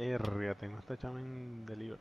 Erga, tengo esta chama en delivery.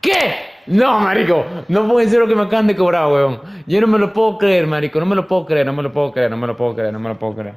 ¿Qué? No, marico, no puede ser lo que me acaban de cobrar, weón. Yo no me lo puedo creer, marico, no me lo puedo creer, no me lo puedo creer, no me lo puedo creer, no me lo puedo creer.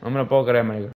No me lo puedo creer, marico.